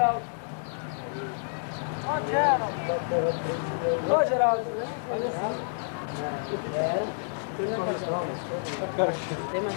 Geraldo. Ô Geraldo. Ô, Geraldo. Olha. É. Tem mais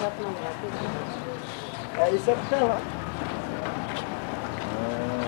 É isso que tem lá.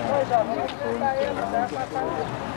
Pois Geraldo, vamos tentar ele, dá pra tá-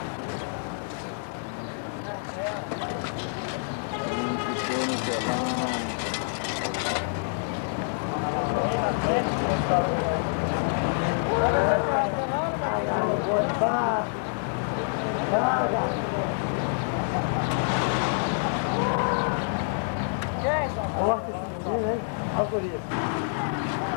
menino,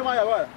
filmar aí agora.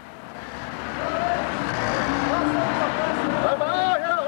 Vai, vai, Real.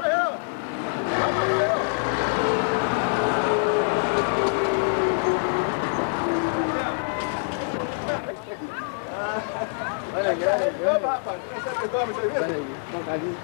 Olha aqui, olha aqui. Opa, rapaz, você dorme, você viu? Olha aí, devagarinho.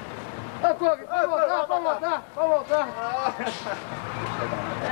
Ô, Coque, pode voltar, pode voltar, pode voltar.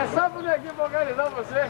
É só pro neguinho organizar você.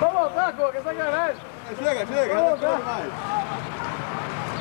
Pode voltar, Coque, é sacanagem. Chega, chega, não chega lá. mais.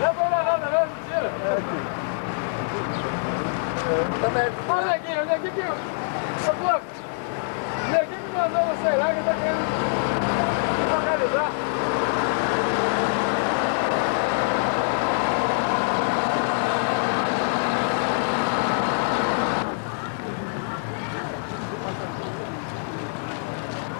Não foi nada não, mentira. Também. Ô, neguinho, o neguinho que... Ô, Coque, o neguinho que mandou você lá que tá querendo organizar.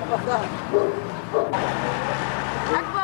Vou passar. Anh